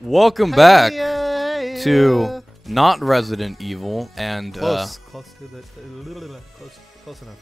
Welcome back Yeah, to not Resident Evil and uh, close, close to the close, close enough.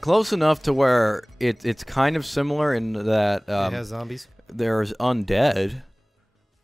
close enough to where it, it's kind of similar in that it um, has zombies. there's undead.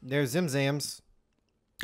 There's Zimzams,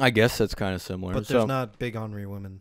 I guess that's kind of similar. but so, there's not big Henri women.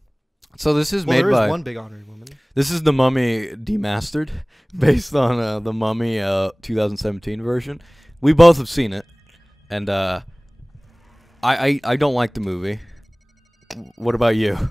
so this is Well, made there is by one big Henri woman. this is the Mummy demastered, based on uh, the Mummy uh, 2017 version. We both have seen it, and uh, I, I I don't like the movie. What about you? What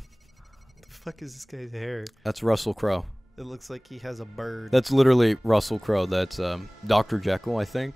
the fuck is this guy's hair? That's Russell Crowe. It looks like he has a bird. That's literally Russell Crowe. That's um, Dr. Jekyll, I think,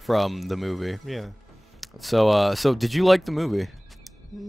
from the movie. yeah. So, uh, so did you like the movie? Mm,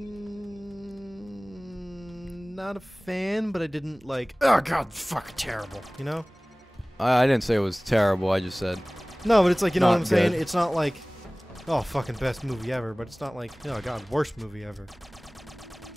not a fan, but I didn't like. Oh god, fuck, terrible. You know? I, I didn't say it was terrible. I just said No, but it's like you know what I'm saying. It's not like, oh fucking best movie ever, but it's not like, oh god, worst movie ever.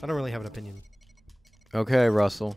I don't really have an opinion. okay, Russell.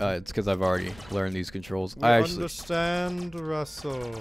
Uh, it's because I've already learned these controls. We I actually, understand, Russell.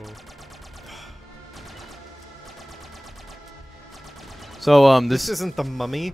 so um, This, this isn't the mummy.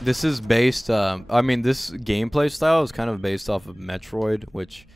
this is based. Um, I mean, this gameplay style is kind of based off of Metroid, which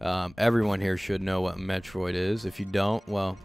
um, everyone here should know what Metroid is. If you don't, well,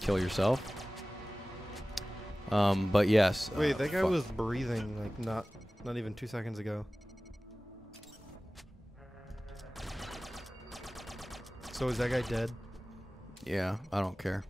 kill yourself. Um, but yes. Wait, uh, that guy fuck. was breathing like not, not even two seconds ago. So is that guy dead? Yeah, I don't care.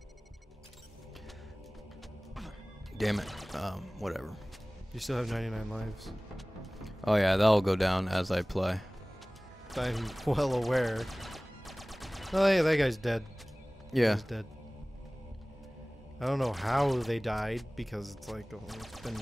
Damn it. Um, whatever. You still have 99 lives. Oh yeah, that'll go down as I play. I'm well aware. Oh yeah, that guy's dead. Yeah. He's dead. I don't know how they died because it's like oh, it's been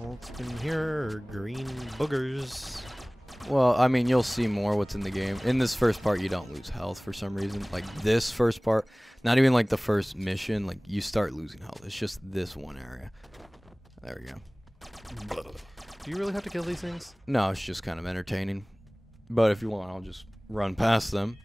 oh, it's been here green boogers. Well, I mean, you'll see more what's in the game. In this first part, you don't lose health for some reason. Like this first part, not even like the first mission, like you start losing health. It's just this one area. There we go. Do you really have to kill these things? No, it's just kind of entertaining. But if you want, I'll just run past them.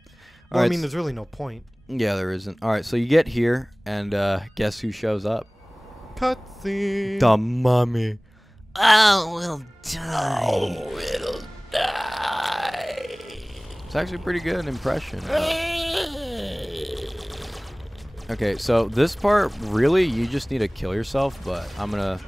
Well, I mean, there's really no point. Yeah, there isn't. All right, so you get here, and uh, guess who shows up? Cutscene. The mummy. we'll die. Oh, will die. It's actually a pretty good impression. Okay, so this part, really, you just need to kill yourself, but I'm gonna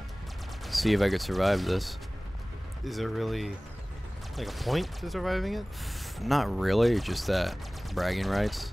see if I could survive this. Is there really like a point to surviving it? Not really, just that bragging rights.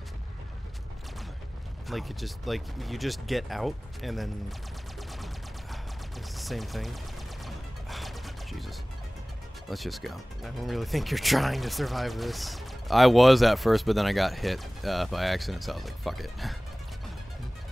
Like it just like you just get out and then it's the same thing. Jesus. Let's just go. I don't really think you're trying to survive this. I was at first, but then I got hit uh, by accident, so I was like, fuck it.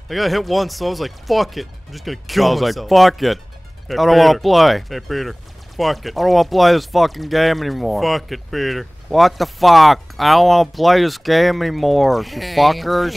I got hit once, so I was like, "Fuck it! I'm just gonna kill I was myself." like, fuck it. Hey, I don't want to play. Hey Peter, fuck it. I don't want to play this fucking game anymore. Fuck it, Peter. What the fuck? I don't want to play this game anymore, you fuckers.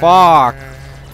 Fuck.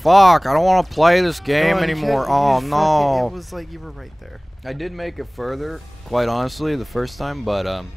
Fuck, I don't want to play this game Oh, you anymore. Oh, no. It was like you were right there. I did make it further, quite honestly, the first time, but, um,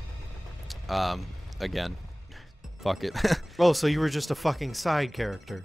um, again, fuck it. Oh, so you were just a fucking side character.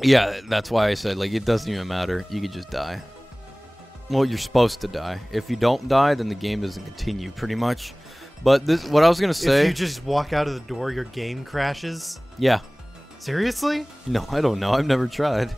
yeah, that's why I said, like, it doesn't even matter. You could just die. Well, you're supposed to die. If you don't die, then the game doesn't continue, pretty much. But this, what I was gonna say. If you just walk out of the door, your game crashes. yeah. Seriously? No, I don't know. I've never tried.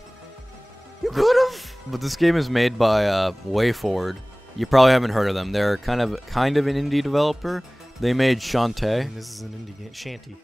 You could have. But this game is made by uh, WayForward. You probably haven't heard of them. They're kind of kind of an indie developer. They made Shantae. this is an indie game. Shanty.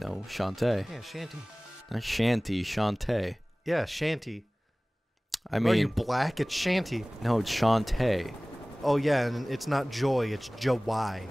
No, Shantae. Yeah, shanty. Not Shanty, Shantae. Yeah, shanty. I mean, Are you black? It's shanty. no, it's Shantae. Oh yeah, and it's not joy. It's joy.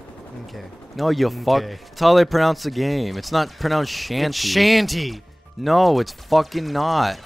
Okay. No, you fuck. Okay. That's how they pronounce the game. It's not pronounced Shanty. It's shanty. no, it's fucking not.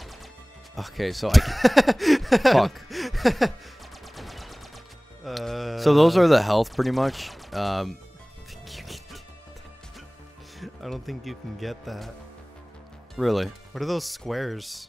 Okay, so I fuck. Uh, So those are the health, pretty much. Um, I don't think you can get that. really, What are those squares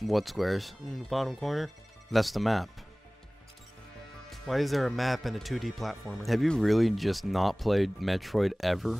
what squares? in the bottom corner? That's the map. Why is there a map and a 2D platformer? Have you really just not played Metroid ever?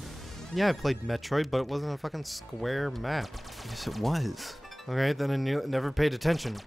Yeah, I played Metroid, but it wasn't a fucking square map. Yes, it was. Okay, then I knew, never paid attention.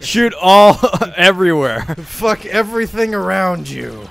Shoot all everywhere. Fuck everything around you.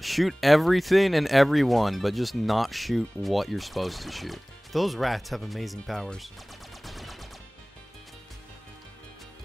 Shoot everything and everyone, but just not shoot what you're supposed to shoot. Those rats have amazing powers.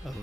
Of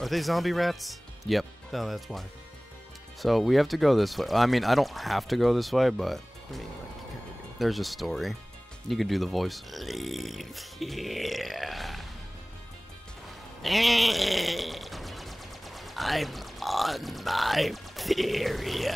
are they zombie rats? Yep. No, that's why. So we have to go this way. I mean, I don't have to go this way, but I mean, like, you kinda do. there's a story. You can do the voice. Leave here. I'm on my period.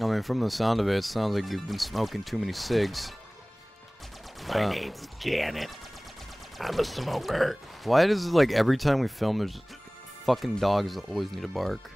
I mean, from the sound of it, it sounds like you've been smoking too many cigs. My Uh, name's Janet. I'm a smoker. Why does it like every time we film, there's fucking dogs that always need to bark?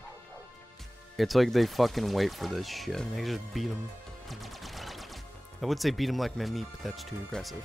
It's like they fucking wait for this shit. And I just beat them. I would say beat them like my meat, but that's too aggressive.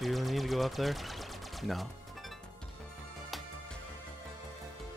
Do you really need to go up there? No.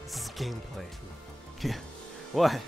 This is gameplay. What?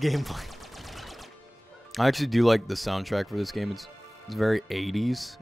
Gameplay. I actually do like the soundtrack for this game. It's it's very 80s.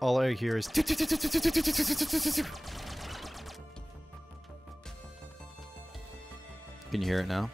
All I hear is. Can you hear it now?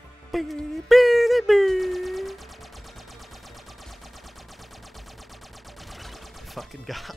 Fucking god.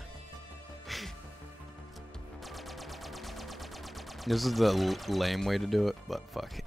This is the l- lame way to do it, but fuck it.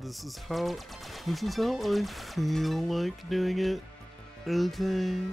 This is how. This is how I feel like doing it. Okay.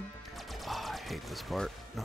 Hate this part. No,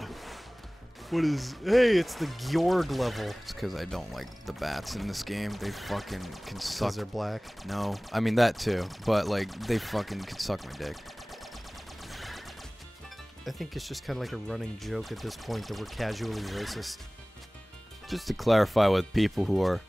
What is? Hey, it's the Georg level. it's because I don't like the bats in this game. They fucking can suck. Because they're black. No, I mean that too, but like they fucking can suck my dick. I think it's just kind of like a running joke at this point that we're casually racist. Just to clarify with people who are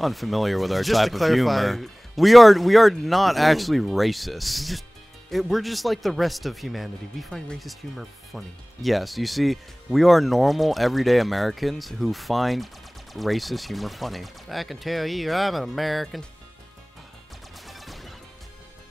unfamiliar with our just type of humor, we are we are not actually racist. just it, we're just like the rest of humanity. We find racist humor funny. Yes, you see, we are normal, everyday Americans who find racist humor funny. I can tell you, I'm an American.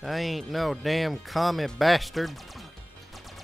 I ain't no damn commie bastard.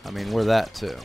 I mean, we're that too.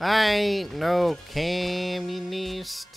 I ain't no communist.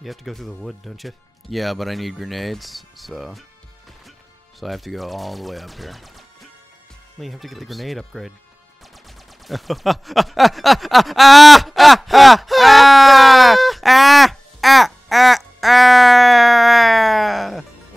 You have to go through the wood, don't you? Yeah, but I need grenades, so so I have to go all the way up here. You have to get the grenade upgrade.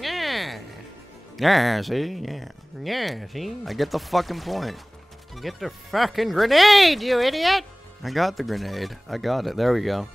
Yeah. Yeah, see, yeah. Yeah, see? I get the fucking point. Get the fucking grenade, you idiot! I got the grenade. I got it. There we go.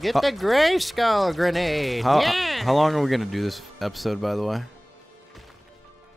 Get the gray skull grenade. How yeah. how long are we gonna do this episode, by the way?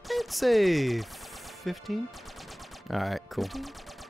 I'd say 15. All right, cool.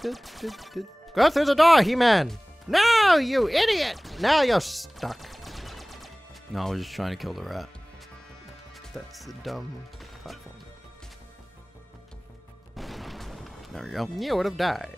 Good, good, good. Go through the door, He-Man. No, you idiot! Now you're stuck. No, I was just trying to kill the rat. That's the dumb platform. There we go. You would have died.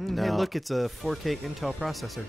Mm, Hey, look, it's a 4K Intel processor.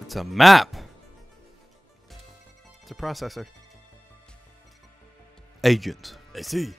It's a map. It's a processor. Agent. I see.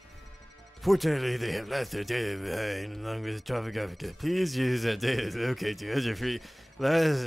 Fortunately, they have left their data behind along with the Traffic Africa. Please use that data to locate the other free last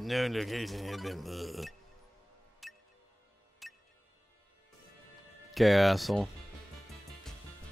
known location have been. Ugh. Okay, asshole.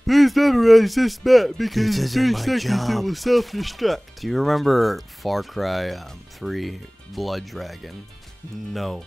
Please memorize this map because This in isn't three my seconds it will self-destruct. Do you remember Far Cry um, 3 Blood Dragon? No.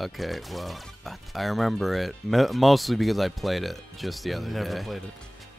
Okay, well, I- I remember it mostly because I played it just the other Never day. Never played it.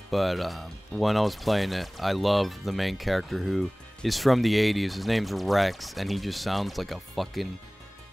But um, when I was playing it, I love the main character who is from the 80s. His name's Rex, and he just sounds like a fucking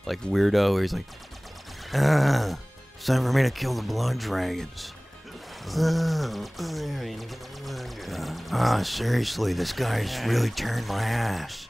like weirdo. Where he's like, Ah, it's time for me to kill the blood dragons. Oh, alright, get. Ah, seriously, this guy's really turned my ass.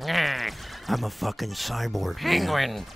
I'm a fucking cyborg. man. Penguin.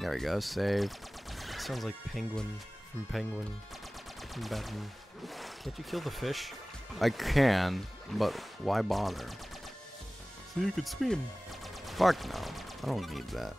there we go, save. Sounds like Penguin from Penguin from Batman. Can't you kill the fish? I can, but why bother? So you could swim. Fuck no, I don't need that.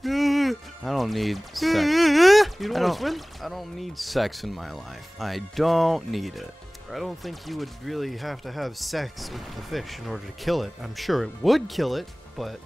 I don't need sex. You don't want don't- to swim? I don't need sex in my life. I don't need it. I don't think you would really have to have sex with the fish in order to kill it. I'm sure it would kill it, but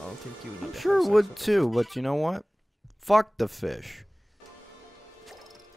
I don't think you would. Need I'm to sure have it would with too, but you know what? Fuck the fish.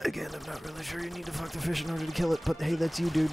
Again, I'm not really sure you need to fuck the fish in order to kill it, but hey, that's you, dude.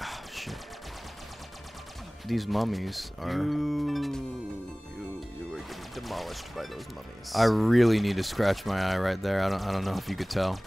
Oh, shit. These mummies are. You, you, you were getting demolished by those mummies. I really need to scratch my eye right there. I don't. I don't know if you could tell.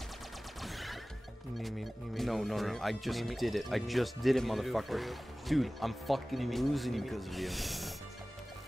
You need me- need No, no, no. you? I just need did it. you I just did it, you need me to do for motherfucker. Dude, I'm fucking Need me- losing because of you.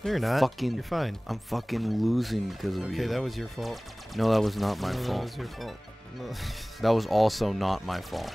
No, you're not. Fucking- You're fine. I'm fucking losing because of Okay, you. Okay, that was your fault. no, that was not my no, That fault. was your fault. No. That was also not my fault.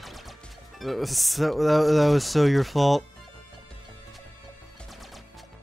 That was so that, that was so your fault.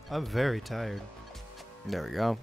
I'm very tired. There we go.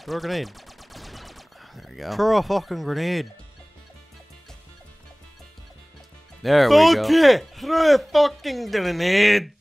Throw a grenade. There we go. Throw a fucking grenade. There we go. Okay, throw a fucking grenade.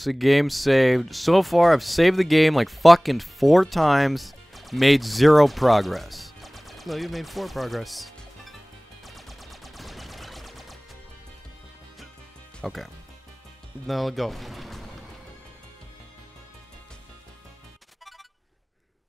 It's a game saved. So far, I've saved the game like fucking four times, made zero progress. No, you made four progress. Okay. Now go.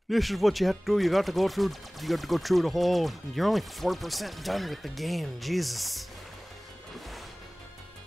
This is what you have to do. You got to go through. You got to go through the whole. You're only four percent done with the game. Jesus.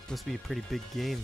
It's must be a pretty big game.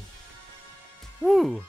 Woo!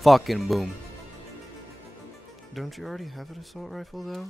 Fucking boom. Don't you already have an assault rifle though?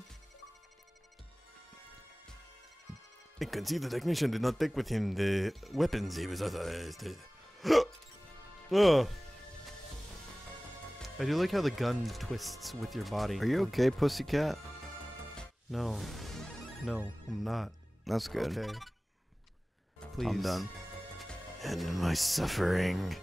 I can see the technician did not take with him the weapons he was authorized. Ugh. I do like how the gun twists with your body. Are you Like, okay, pussycat? No. No, I'm not. That's good. Okay. Please. I'm done. and my suffering.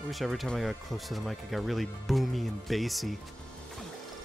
I wish every time I got close to the mic it got really boomy and bassy.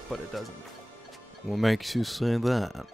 But it doesn't. What makes you say that?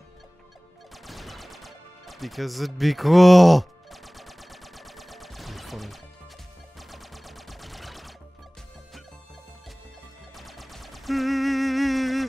Because it'd be cool. Funny.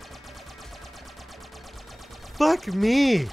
Fuck me!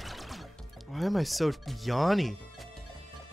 Why am I so yawny?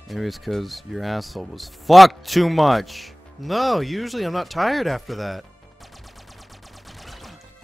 Maybe it's because your asshole was fucked too much. No, usually I'm not tired after that.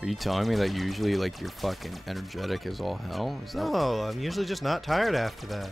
Are you telling me that usually like you're fucking energetic as all hell? Is that No, I'm usually just not tired after that.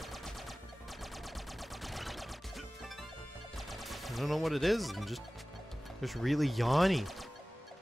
I don't know what it is. I'm just, just really yawny.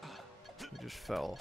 I just fell.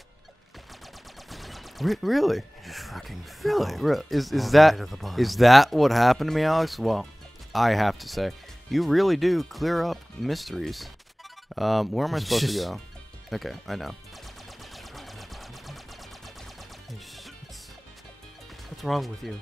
Re- really? Just fucking Really? Re- is All is the that way to the bottom. is that what happened to me, Alex? Well, I have to say, you really do clear up mysteries. Um, where am I supposed to go? Okay, I know. What's, what's wrong with you?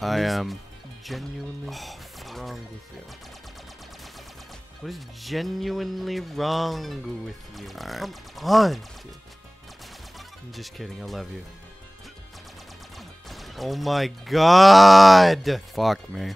I am. Genuinely wrong with you. What is genuinely wrong with you? Alright. Come on. dude. I'm just kidding. I love you. Oh my god! Fuck me.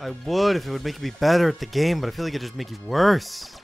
I would if it would make me better at the game, but I feel like it just make you worse.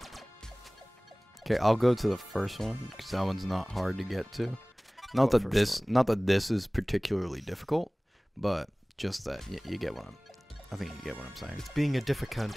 Okay, I'll go to the first one because that one's not hard to get to. Not What that first this, not that this is particularly difficult, but just that y- you get what I'm. I think you get what I'm saying. It's being a difficult.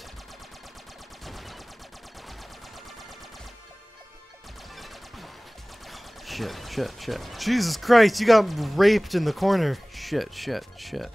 Shit, shit, shit, Jesus Christ, you got raped in the corner. shit, shit, shit.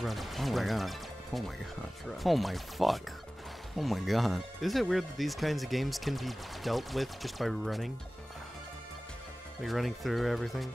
Run. Oh my run. god. Oh my god. Just. Oh my fuck. Oh my god. Is it weird that these kinds of games can be dealt with just by running? Like running through everything?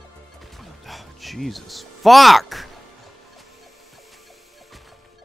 Oh, Jesus. Fuck!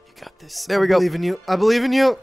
You got this. There I we go. believe in you. I believe in you.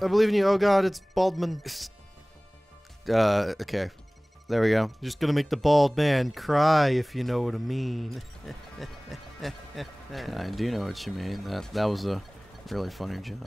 I believe in you. Oh god, it's Baldman. Uh, okay. There we go. Just gonna make the bald man cry if you know what I mean. I do know what you mean. That that was a really funny joke.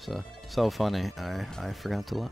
So so funny. I I forgot to laugh.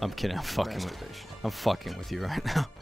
I'm kidding. I'm fucking with. I'm fucking with you right now.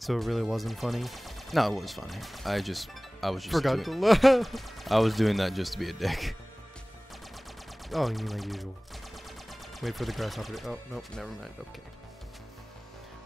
So it really wasn't funny. No, it was funny. I just I was just Forgot doing, to laugh. I was doing that just to be a dick. oh, you mean like usual. Wait for the grasshopper to. Oh, nope, never mind. Okay.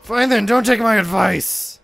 Fine then, don't take my advice.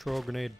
Throw a grenade.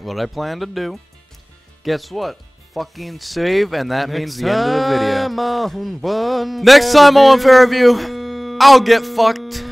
What I plan to do. Guess what? Fucking save, and that means the end of the video. Next time on Fair Review, Review, I'll get fucked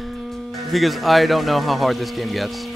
because I don't know how hard this game gets.